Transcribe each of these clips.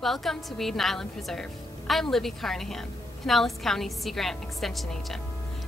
Welcome to Weedon Island Preserve. I'm Libby Carnahan, Pinellas County Sea Grant Extension Agent,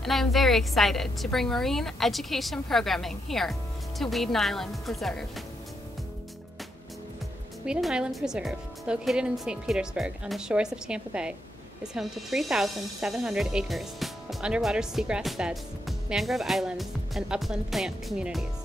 and I am very excited to bring marine education programming here to Weedon Island Preserve. Weedon Island Preserve, located in St. Petersburg on the shores of Tampa Bay, is home to 3,700 acres of underwater seagrass beds, mangrove islands, and upland plant communities.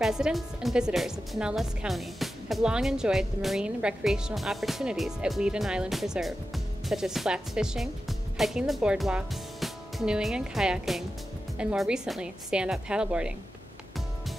Residents and visitors of Pinellas County have long enjoyed the marine recreational opportunities at Weedon Island Preserve, such as flats fishing, hiking the boardwalks, canoeing and kayaking, and more recently, stand-up paddleboarding.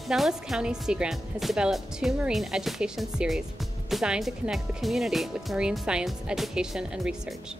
Pinellas County Sea Grant has developed two marine education series designed to connect the community with marine science education and research.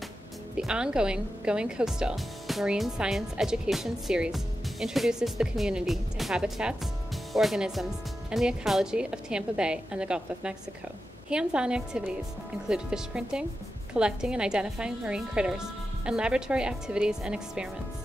The ongoing Going Coastal Marine Science Education Series introduces the community to habitats, organisms, and the ecology of Tampa Bay and the Gulf of Mexico. Hands-on activities include fish printing, collecting and identifying marine critters, and laboratory activities and experiments.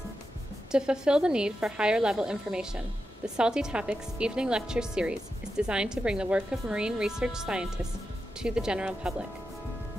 To fulfill the need for higher level information, the Salty Topics Evening Lecture Series is designed to bring the work of marine research scientists to the general public.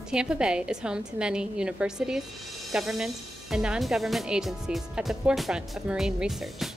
Tampa Bay is home to many universities, government, and non-government agencies at the forefront of marine research.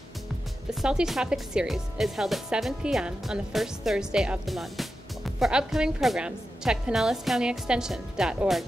The Salty Topics series is held at 7 p.m. on the first Thursday of the month. For upcoming programs, check PinellasCountyExtension.org.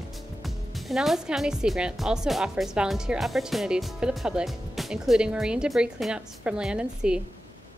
Pinellas County Sea Grant also offers volunteer opportunities for the public, including marine debris cleanups from land and sea,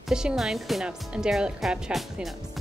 fishing line cleanups, and derelict crab trap cleanups.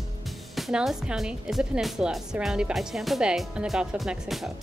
Pinellas County is a peninsula surrounded by Tampa Bay and the Gulf of Mexico.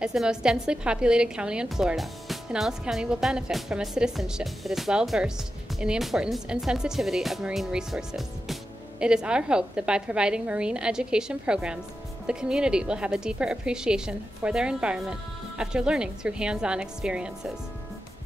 As the most densely populated county in Florida, Pinellas County will benefit from a citizenship that is well versed in the importance and sensitivity of marine resources. It is our hope that by providing marine education programs, the community will have a deeper appreciation for their environment after learning through hands-on experiences.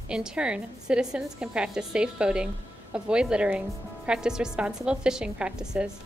In turn, citizens can practice safe boating, avoid littering, practice responsible fishing practices,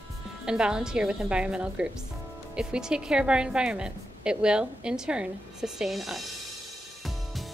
and volunteer with environmental groups. If we take care of our environment, it will, in turn, sustain us.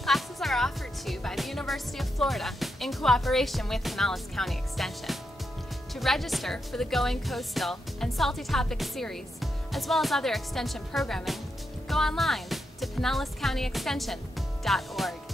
Classes are offered to you by the University of Florida in cooperation with Pinellas County Extension. To register for the Going Coastal and Salty Topics series, as well as other extension programming, go online to pinellascountyextension.org.